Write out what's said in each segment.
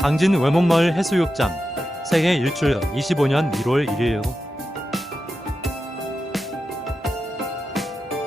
당진 외목마을 해수욕장 새해 일출 25년 1월 1일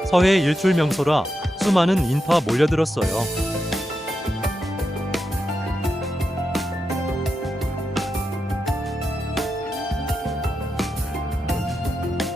서해 일출 명소라 수많은 인파 몰려들었어요.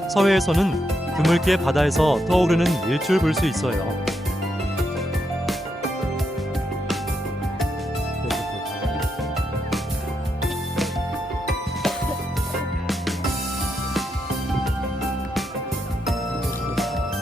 서해에서는 드물게 바다에서 떠오르는 일출 볼 수 있어요.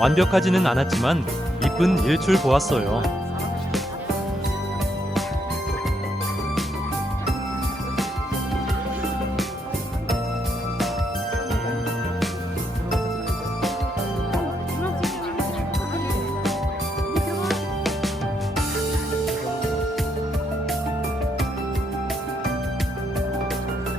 완벽하지는 않았지만 이쁜 일출 보았어요.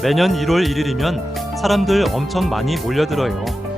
매년 1월 1일이면 사람들 엄청 많이 몰려들어요.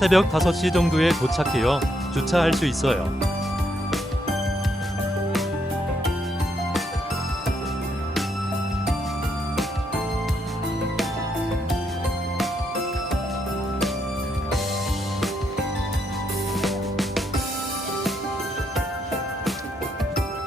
새벽 5시 정도에 도착해요. 주차할 수 있어요.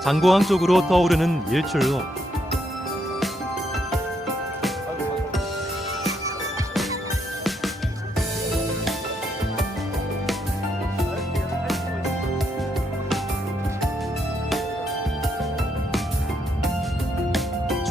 장고항 쪽으로 떠오르는 일출로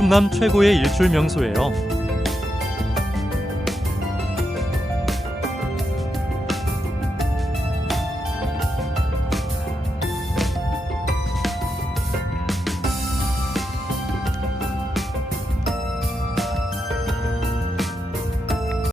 충남 최고의 일출 명소예요.